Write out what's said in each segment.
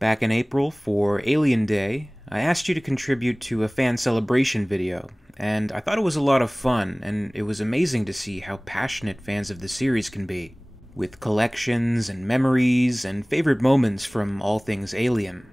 Back in April for Alien Day, I asked you to contribute to a fan celebration video, and I thought it was a lot of fun, and it was amazing to see how passionate fans of the series can be, with collections and memories and favorite moments from all things Alien.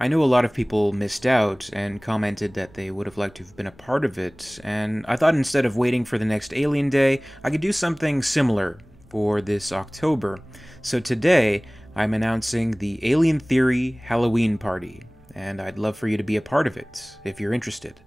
I know a lot of people missed out and commented that they would have liked to have been a part of it, and I thought instead of waiting for the next Alien Day, I could do something similar for this October. So today, I'm announcing the Alien Theory Halloween Party, and I'd love for you to be a part of it, if you're interested.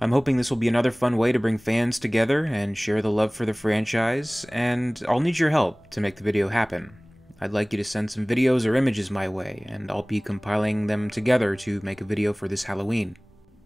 I'm hoping this will be another fun way to bring fans together and share the love for the franchise, and I'll need your help to make the video happen. I'd like you to send some videos or images my way, and I'll be compiling them together to make a video for this Halloween.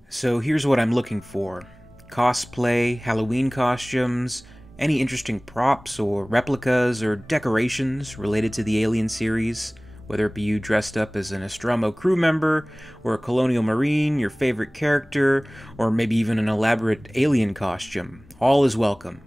So here's what I'm looking for. Cosplay, Halloween costumes, any interesting props or replicas or decorations related to the Alien series, whether it be you dressed up as an Nostromo crew member, or a Colonial Marine, your favorite character, or maybe even an elaborate alien costume. All is welcome.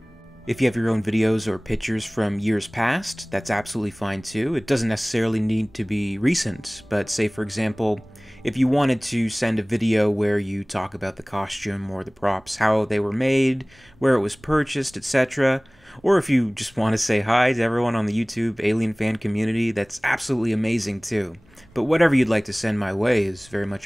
If you have your own videos or pictures from years past, that's absolutely fine too. It doesn't necessarily need to be recent, but say for example, if you wanted to send a video where you talk about the costume or the props, how they were made, where it was purchased, etc., or if you just want to say hi to everyone on the YouTube Alien fan community, that's absolutely amazing too. But whatever you'd like to send my way is very much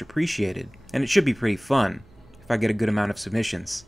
appreciated, and it should be pretty fun if I get a good amount of submissions.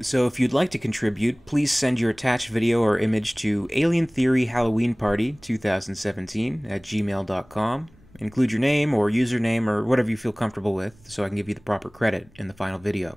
So if you'd like to contribute, please send your attached video or image to Alien Theory Halloween Party 2017 at gmail.com. Include your name or username or whatever you feel comfortable with so I can give you the proper credit in the final video.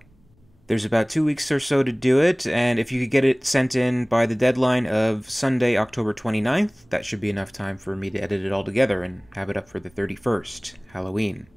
There's about two weeks or so to do it, and if you could get it sent in by the deadline of Sunday, October 29th, that should be enough time for me to edit it all together and have it up for the 31st, Halloween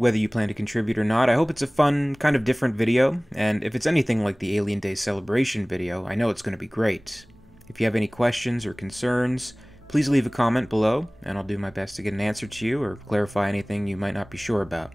whether you plan to contribute or not. I hope it's a fun, kind of different video, and if it's anything like the Alien Day celebration video, I know it's going to be great. If you have any questions or concerns, please leave a comment below, and I'll do my best to get an answer to you or clarify anything you might not be sure about.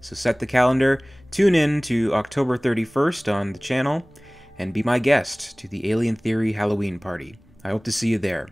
So set the calendar, tune in to October 31st on the channel, and be my guest to the Alien Theory Halloween party. I hope to see you there.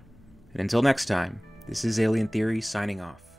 And until next time, this is Alien Theory signing off.